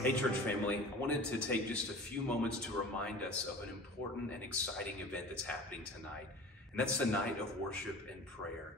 Hey, church family, I wanted to take just a few moments to remind us of an important and exciting event that's happening tonight, and that's the night of worship and prayer.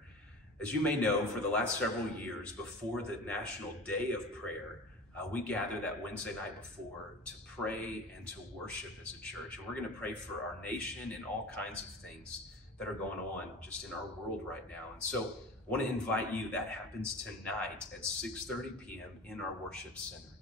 As you may know, for the last several years, before the National Day of Prayer, uh, we gather that Wednesday night before to pray and to worship as a church. And we're going to pray for our nation and all kinds of things that are going on just in our world right now. And so I want to invite you, that happens tonight at 6.30 p.m. in our worship center.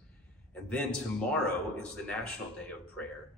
And then tomorrow is the National Day of Prayer.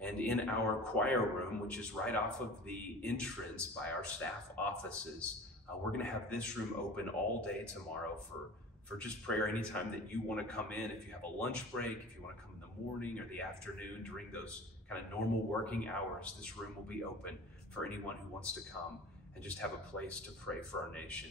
And in our choir room, which is right off of the entrance by our staff offices, uh, we're going to have this room open all day tomorrow for, for just prayer anytime that you want to come in. If you have a lunch break, if you want to come in the morning or the afternoon during those kind of normal working hours, this room will be open for anyone who wants to come and just have a place to pray for our nation.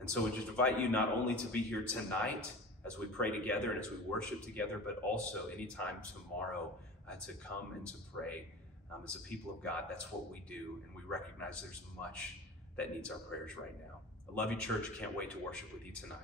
And so we just invite you not only to be here tonight, as we pray together and as we worship together, but also anytime tomorrow uh, to come and to pray um, as a people of God. That's what we do, and we recognize there's much that needs our prayers right now. I love you, church. Can't wait to worship with you tonight.